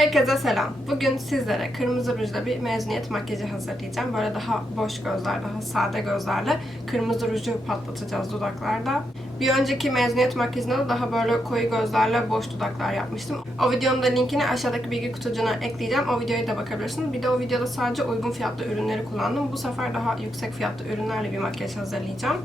Herkese selam. Bugün sizlere kırmızı rujla bir mezuniyet makyajı hazırlayacağım. Böyle daha boş gözler, daha sade gözlerle kırmızı ruju patlatacağız dudaklarda. Bir önceki mezuniyet makyajında da daha böyle koyu gözlerle boş dudaklar yapmıştım. O videonun da linkini aşağıdaki bilgi kutucuğuna ekleyeceğim. O videoya da bakabilirsiniz. Bir de o videoda sadece uygun fiyatlı ürünleri kullandım. Bu sefer daha yüksek fiyatlı ürünlerle bir makyaj hazırlayacağım.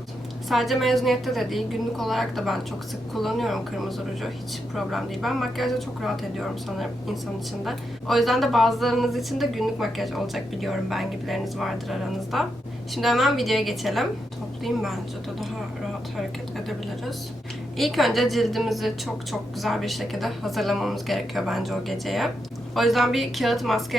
Sadece mezuniyette de değil, günlük olarak da ben çok sık kullanıyorum kırmızı ruju. Hiç problem değil. Ben makyajda çok rahat ediyorum sanırım insan içinde. O yüzden de bazılarınız için de günlük makyaj olacak biliyorum. Ben gibileriniz vardır aranızda. Şimdi hemen videoya geçelim. Toplayayım bence de daha rahat hareket edebiliriz. İlk önce cildimizi çok çok güzel bir şekilde hazırlamamız gerekiyor bence o geceye. O yüzden bir kağıt maske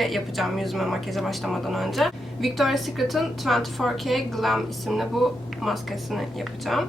yapacağım yüzüme makyaja başlamadan önce. Victoria's Secret'ın 24K Glam isimli bu maskesini yapacağım.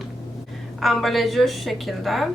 Ambalajı şu şekilde.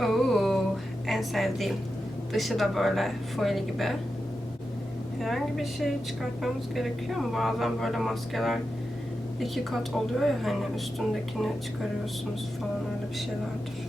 Oo, en sevdiğim. Dışı da böyle foil gibi. Herhangi bir şey çıkartmamız gerekiyor mu? Bazen böyle maskeler iki kat oluyor ya hani üstündekini çıkarıyorsunuz falan öyle bir şeylerdir.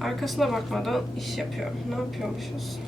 Arkasına bakmadan iş yapıyorum. Ne yapıyormuşuz?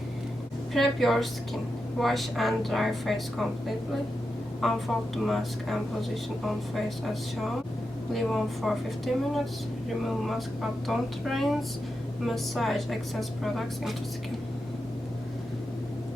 Prep your skin. Wash and dry face completely. Unfold the mask and position on face as shown. Leave on for 15 minutes. Remove mask but don't rinse. Massage excess products into skin.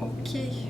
Okay.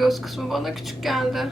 Göz kısmı bana küçük geldi.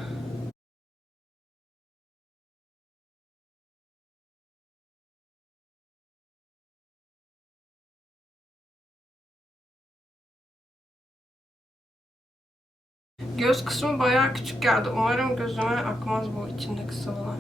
Göz kısmı bayağı küçük geldi. Umarım gözüme akmaz bu içindeki sıvılar.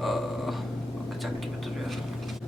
Oh, bakacak gibi duruyor.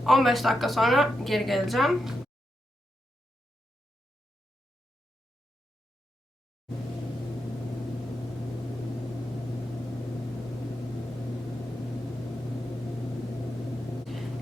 15 dakika sonra geri geleceğim.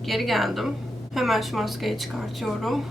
Geri geldim. Hemen şu maskeyi çıkartıyorum.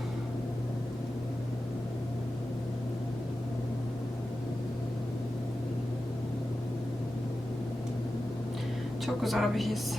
Çok güzel bir his.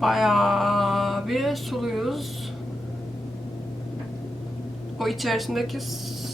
Bayağı bir suluyuz. O içerisindeki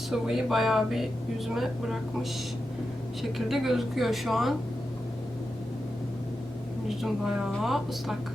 sıvıyı bayağı bir yüzüme bırakmış şekilde gözüküyor şu an. Yüzüm bayağı ıslak.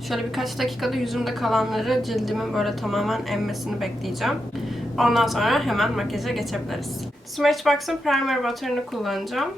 Şöyle birkaç dakikada yüzümde kalanları cildimin böyle tamamen emmesini bekleyeceğim. Ondan sonra hemen makyaja geçebiliriz. Smashbox'ın primer butter'ını kullanacağım.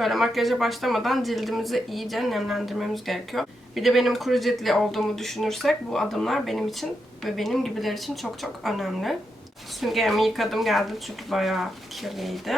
Şöyle makyaja başlamadan cildimizi iyice nemlendirmemiz gerekiyor. Bir de benim kuru ciltli olduğumu düşünürsek bu adımlar benim için ve benim gibiler için çok çok önemli. Süngerimi yıkadım geldim çünkü bayağı kirliydi.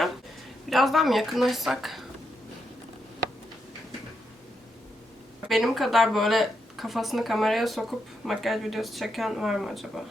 Birazdan mı yakınlaşsak? Benim kadar böyle kafasını kameraya sokup makyaj videosu çeken var mı acaba?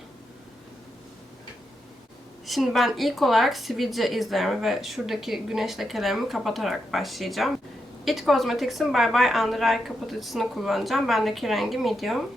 Şimdi ben ilk olarak sivilce izlerimi ve şuradaki güneş lekelerimi kapatarak başlayacağım. It Cosmetics'in Bye Bye Under Eye kapatıcısını kullanacağım. Bendeki rengi medium.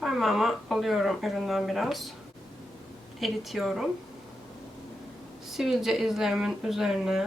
Parmağıma alıyorum üründen biraz. Eritiyorum. Sivilce izlerimin üzerine,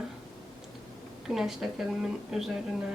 güneş lekelerimin üzerine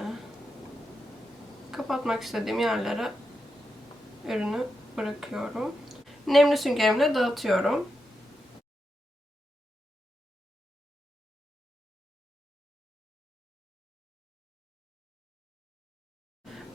kapatmak istediğim yerlere ürünü bırakıyorum. Nemli süngerimle dağıtıyorum.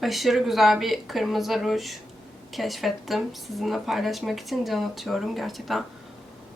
Aşırı güzel bir kırmızı ruj keşfettim. Sizinle paylaşmak için can atıyorum. Gerçekten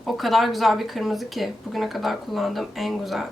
o kadar güzel bir kırmızı ki bugüne kadar kullandığım en güzel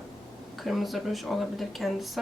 kırmızı ruj olabilir kendisi.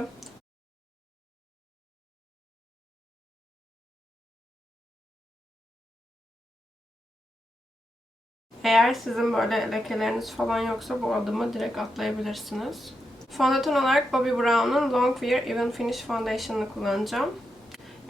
Eğer sizin böyle lekeleriniz falan yoksa bu adımı direkt atlayabilirsiniz. Fondöten olarak Bobbi Brown'un Long Wear Even Finish Foundation'ını kullanacağım.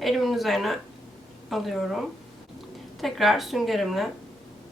Elimin üzerine alıyorum. Tekrar süngerimle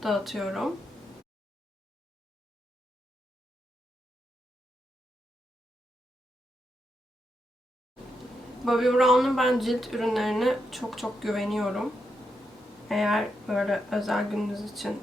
dağıtıyorum. Bobbi Brown'un ben cilt ürünlerine çok çok güveniyorum. Eğer böyle özel gününüz için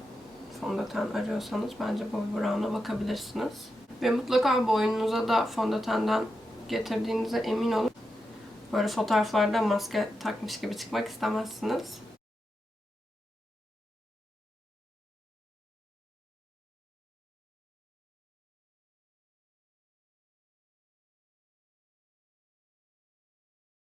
fondöten arıyorsanız bence Bobbi Brown'a bakabilirsiniz. Ve mutlaka boynunuza da fondötenden getirdiğinize emin olun. Böyle fotoğraflarda maske takmış gibi çıkmak istemezsiniz.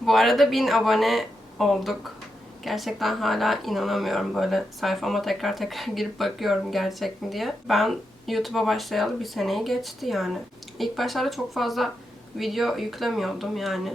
Bu arada 1000 abone olduk. Gerçekten hala inanamıyorum böyle sayfama tekrar tekrar girip bakıyorum gerçek mi diye. Ben YouTube'a başlayalı bir seneyi geçti yani. İlk başlarda çok fazla video yüklemiyordum yani.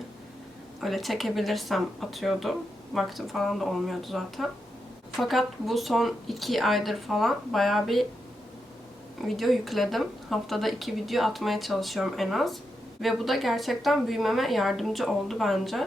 Öyle çekebilirsem atıyordum. Vaktim falan da olmuyordu zaten. Fakat bu son iki aydır falan bayağı bir video yükledim. Haftada iki video atmaya çalışıyorum en az. Ve bu da gerçekten büyümeme yardımcı oldu bence.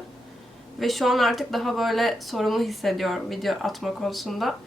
Ve şu an artık daha böyle sorumlu hissediyorum video atma konusunda.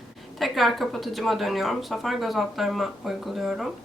Tekrar kapatıcıma dönüyorum. Bu sefer göz altlarıma uyguluyorum.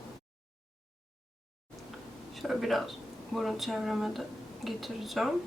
Şöyle biraz burun çevreme de getireceğim.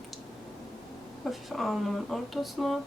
Hafif alnımın ortasına.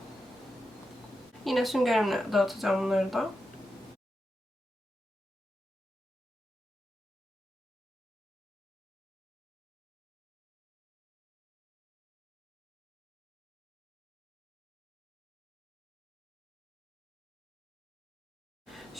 Yine süngerimle dağıtacağım bunları da.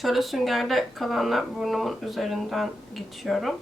Şöyle süngerde kalanla burnumun üzerinden geçiyorum.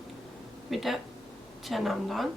Bir de çenemden.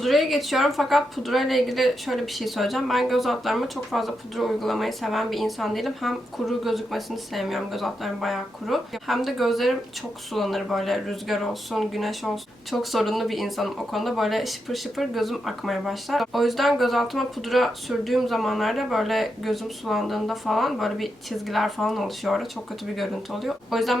Pudraya geçiyorum fakat pudra ilgili şöyle bir şey söyleyeceğim. Ben göz altlarıma çok fazla pudra uygulamayı seven bir insan değilim. Hem kuru gözükmesini sevmiyorum. Göz altlarım bayağı kuru. Hem de gözlerim çok sulanır böyle rüzgar olsun, güneş olsun. Çok sorunlu bir insanım o konuda. Böyle şıpır şıpır gözüm akmaya başlar. O yüzden göz altıma pudra sürdüğüm zamanlarda böyle gözüm sulandığında falan böyle bir çizgiler falan oluşuyor orada. Çok kötü bir görüntü oluyor. O yüzden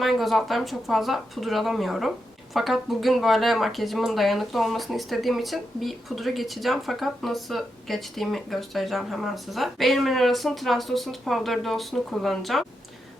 ben göz altlarımı çok fazla pudralamıyorum. Fakat bugün böyle makyajımın dayanıklı olmasını istediğim için bir pudra geçeceğim. Fakat nasıl geçtiğimi göstereceğim hemen size. Ve Elimin Aras'ın Translucent Powder Dose'unu kullanacağım.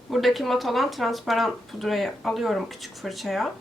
Buradaki mat olan transparan pudrayı alıyorum küçük fırçaya.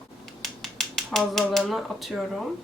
Fazlalığını atıyorum.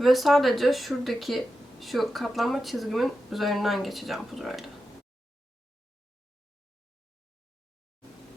Ve sadece şuradaki şu katlanma çizgimin üzerinden geçeceğim pudrayla.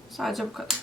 Sadece bu kadar.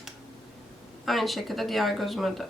Aynı şekilde diğer gözüme de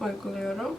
uyguluyorum.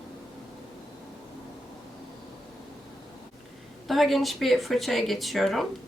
Daha geniş bir fırçaya geçiyorum.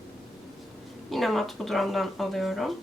Yine mat pudramdan alıyorum.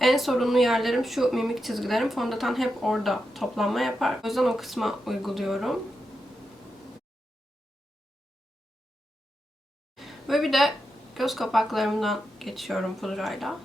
En sorunlu yerlerim şu mimik çizgilerim. Fondöten hep orada toplanma yapar. O yüzden o kısma uyguluyorum. Ve bir de göz kapaklarımdan geçiyorum pudrayla.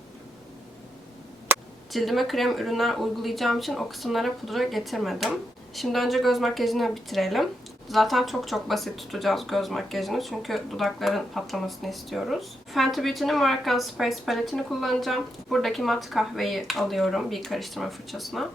Cildime krem ürünler uygulayacağım için o kısımlara pudra getirmedim. Şimdi önce göz makyajını bitirelim. Zaten çok çok basit tutacağız göz makyajını çünkü dudakların patlamasını istiyoruz. Fenty Beauty'nin Moroccan Space paletini kullanacağım. Buradaki mat kahveyi alıyorum bir karıştırma fırçasına.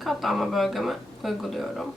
Katlanma bölgeme uyguluyorum.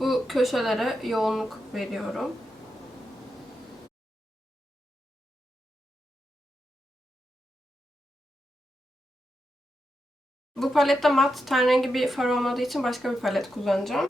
Bu köşelere yoğunluk veriyorum. Bu palette mat ten rengi bir far olmadığı için başka bir palet kullanacağım.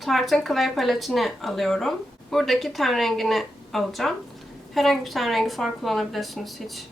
Tarte'ın Clay paletini alıyorum. Buradaki ten rengini alacağım. Herhangi bir ten rengi far kullanabilirsiniz. Hiç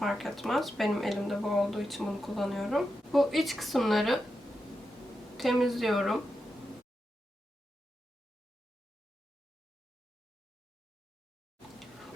fark etmez. Benim elimde bu olduğu için bunu kullanıyorum. Bu iç kısımları temizliyorum.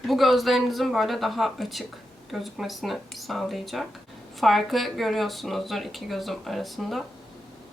Bu gözlerinizin böyle daha açık gözükmesini sağlayacak. Farkı görüyorsunuzdur iki gözüm arasında.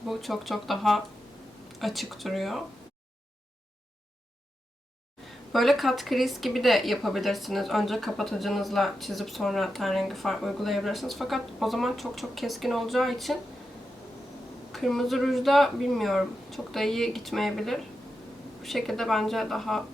Bu çok çok daha açık duruyor. Böyle kat kriz gibi de yapabilirsiniz. Önce kapatıcınızla çizip sonra ten rengi far uygulayabilirsiniz. Fakat o zaman çok çok keskin olacağı için kırmızı rujda bilmiyorum. Çok da iyi gitmeyebilir. Bu şekilde bence daha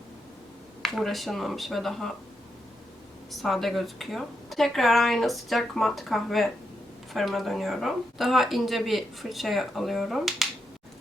uğraşılmamış ve daha sade gözüküyor. Tekrar aynı sıcak mat kahve farıma dönüyorum. Daha ince bir fırçaya alıyorum.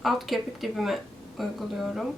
Alt kirpik dibime uyguluyorum.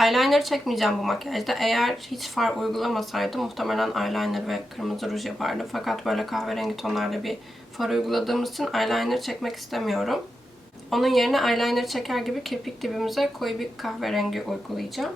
Eyeliner çekmeyeceğim bu makyajda. Eğer hiç far uygulamasaydım muhtemelen eyeliner ve kırmızı ruj yapardım. Fakat böyle kahverengi tonlarda bir far uyguladığımız için eyeliner çekmek istemiyorum. Onun yerine eyeliner çeker gibi kirpik dibimize koyu bir kahverengi uygulayacağım.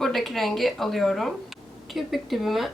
Buradaki rengi alıyorum. Kirpik dibime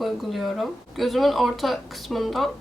uyguluyorum. Gözümün orta kısmından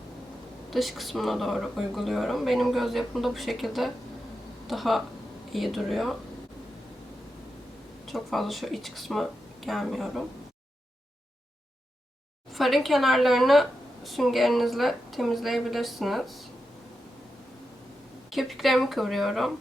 dış kısmına doğru uyguluyorum. Benim göz yapımda bu şekilde daha iyi duruyor. Çok fazla şu iç kısmı gelmiyorum. Farın kenarlarını süngerinizle temizleyebilirsiniz. Kirpiklerimi kıvırıyorum.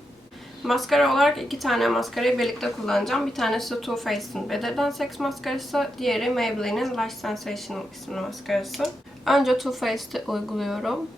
Maskara olarak iki tane maskarayı birlikte kullanacağım. Bir tanesi Too Faced'in Better Than Sex maskarası. Diğeri Maybelline'in Lash Sensational isimli maskarası. Önce Too Faced'i uyguluyorum.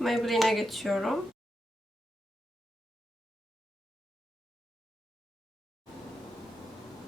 Maybelline'e geçiyorum.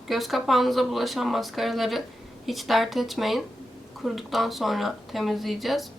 Göz kapağınıza bulaşan maskaraları hiç dert etmeyin. Kuruduktan sonra temizleyeceğiz.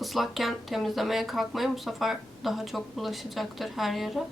Islakken temizlemeye kalkmayın. Bu sefer daha çok bulaşacaktır her yere.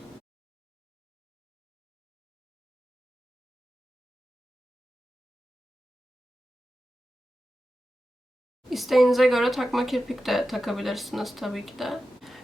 İsteğinize göre takma kirpik de takabilirsiniz tabii ki de.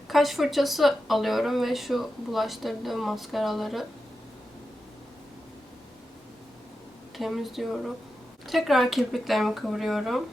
Kaş fırçası alıyorum ve şu bulaştırdığım maskaraları temizliyorum. Tekrar kirpiklerimi kıvırıyorum.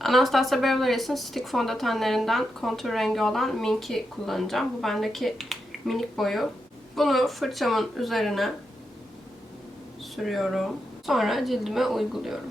Anastasia Beverly Hills'in stick fondötenlerinden kontur rengi olan Minky kullanacağım. Bu bendeki minik boyu. Bunu fırçamın üzerine sürüyorum. Sonra cildime uyguluyorum.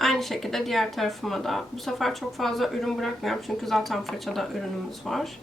Aynı şekilde diğer tarafıma da. Bu sefer çok fazla ürün bırakmıyorum çünkü zaten fırçada ürünümüz var.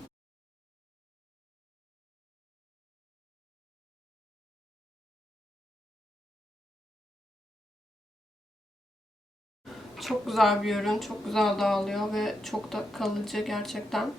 Çok güzel bir ürün. Çok güzel dağılıyor ve çok da kalıcı gerçekten.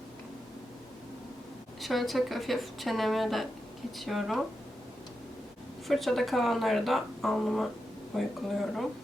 Şöyle çok hafif çeneme de geçiyorum. Fırçada kalanları da alnıma uyguluyorum.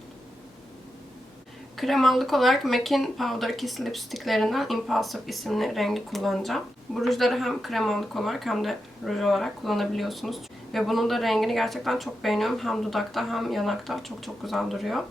Kremallık olarak MAC'in Powder Kiss lipsticklerinden Impulsive isimli rengi kullanacağım. Bu rujları hem kremallık olarak hem de ruj olarak kullanabiliyorsunuz. Ve bunun da rengini gerçekten çok beğeniyorum. Hem dudakta hem yanakta çok çok güzel duruyor.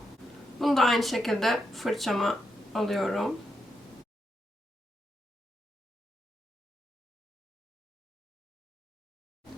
Bunu da aynı şekilde fırçama alıyorum.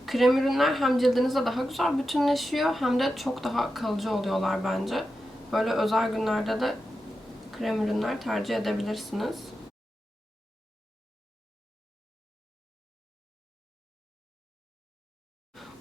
Krem ürünler hem cildinizde daha güzel bütünleşiyor hem de çok daha kalıcı oluyorlar bence. Böyle özel günlerde de krem ürünler tercih edebilirsiniz.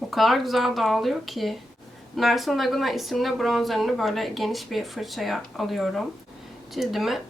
O kadar güzel dağılıyor ki. Nelson Laguna isimli bronzerini böyle geniş bir fırçaya alıyorum. Cildime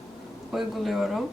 uyguluyorum.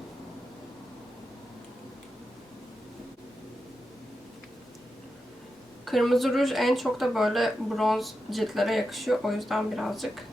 Kırmızı ruj en çok da böyle bronz ciltlere yakışıyor. O yüzden birazcık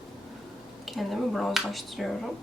kendimi bronzlaştırıyorum.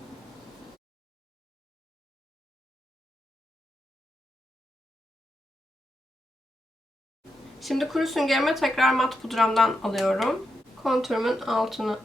Şimdi kuru süngerime tekrar mat pudramdan alıyorum. Kontürümün altını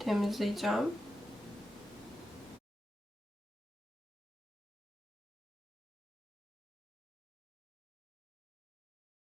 temizleyeceğim.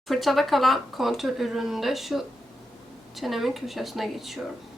Fırçada kalan kontür ürününde şu çenemin köşesine geçiyorum.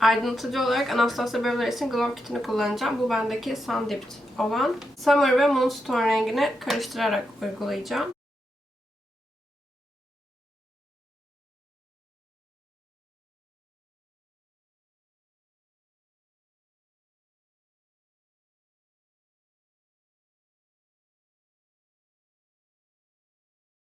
Aydınlatıcı olarak Anastasia Beverly Hills'in Glow Kit'ini kullanacağım. Bu bendeki Sun Dipped olan. Summer ve Moonstone rengini karıştırarak uygulayacağım.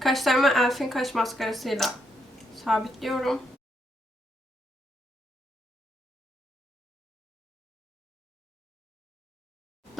Kaşlarımı Elf'in kaş maskarasıyla sabitliyorum.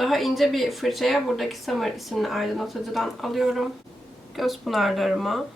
Daha ince bir fırçaya buradaki Summer isimli aydınlatıcıdan alıyorum. Göz pınarlarıma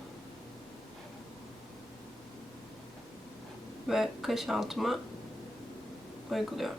ve kaş altıma uyguluyorum.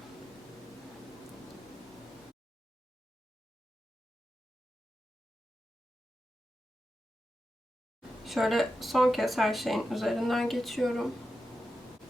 Şöyle son kez her şeyin üzerinden geçiyorum.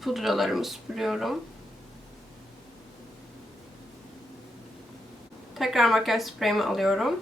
Pudralarımı süpürüyorum. Tekrar makyaj spreyimi alıyorum.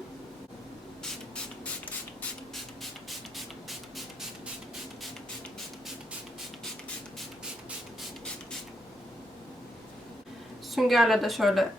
Süngerle de şöyle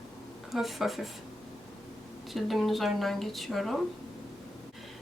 hafif hafif cildimin üzerinden geçiyorum.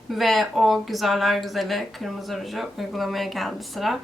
Ve o güzeller güzeli kırmızı ruju uygulamaya geldi sıra.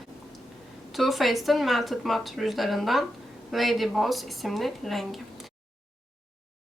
Too Faced'in Melted Matte rujlarından Lady Boss isimli rengi.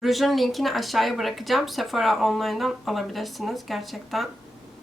Rujun linkini aşağıya bırakacağım. Sephora Online'dan alabilirsiniz gerçekten.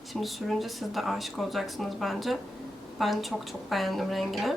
Şimdi sürünce siz de aşık olacaksınız bence. Ben çok çok beğendim rengini.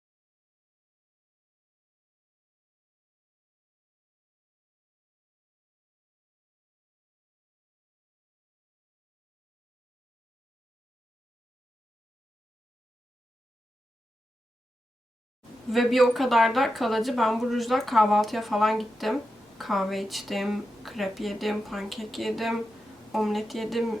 Ve bir o kadar da kalıcı. Ben bu rujla kahvaltıya falan gittim. Kahve içtim, krep yedim, pankek yedim, omlet yedim.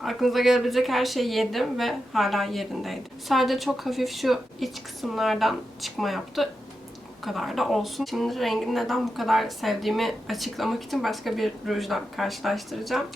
Aklınıza gelebilecek her şeyi yedim ve hala yerindeydi. Sadece çok hafif şu iç kısımlardan çıkma yaptı. Bu kadar da olsun. Şimdi rengini neden bu kadar sevdiğimi açıklamak için başka bir rujla karşılaştıracağım.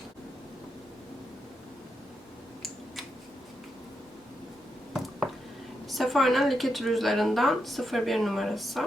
Sephora'nın likit rujlarından 01 numarası.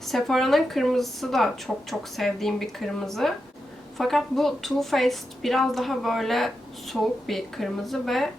Sephora'nın kırmızısı da çok çok sevdiğim bir kırmızı. Fakat bu Too Faced biraz daha böyle soğuk bir kırmızı ve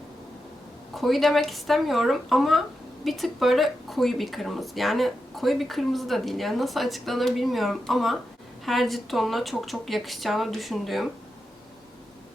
koyu demek istemiyorum ama bir tık böyle koyu bir kırmızı. Yani koyu bir kırmızı da değil. Yani nasıl açıklanır bilmiyorum ama her cilt tonuna çok çok yakışacağını düşündüğüm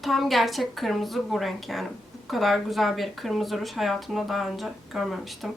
tam gerçek kırmızı bu renk yani. Bu kadar güzel bir kırmızı ruj hayatımda daha önce görmemiştim.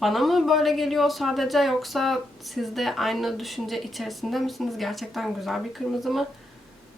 Bana mı böyle geliyor sadece yoksa siz de aynı düşünce içerisinde misiniz? Gerçekten güzel bir kırmızı mı?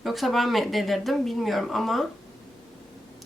Yoksa ben mi delirdim bilmiyorum ama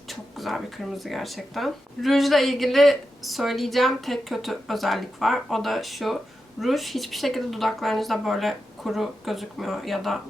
çok güzel bir kırmızı gerçekten. Rujla ilgili söyleyeceğim tek kötü özellik var. O da şu. Ruj hiçbir şekilde dudaklarınızda böyle kuru gözükmüyor ya da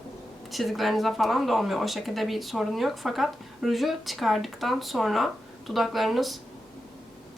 çizgilerinize falan da olmuyor. O şekilde bir sorun yok. Fakat ruju çıkardıktan sonra dudaklarınız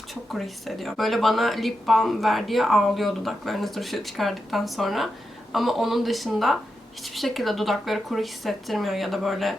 çok kuru hissediyor. Böyle bana lip balm ver ağlıyor dudaklarınız ruju çıkardıktan sonra. Ama onun dışında hiçbir şekilde dudakları kuru hissettirmiyor ya da böyle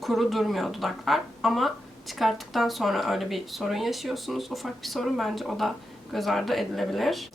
kuru durmuyor dudaklar. Ama çıkarttıktan sonra öyle bir sorun yaşıyorsunuz. Ufak bir sorun bence o da göz ardı edilebilir.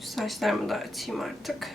Şu saçlarımı da açayım artık.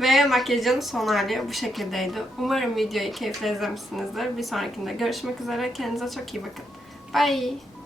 Ve makyajın son hali bu şekildeydi. Umarım videoyu keyifle izlemişsinizdir. Bir sonrakinde görüşmek üzere. Kendinize çok iyi bakın. Bye!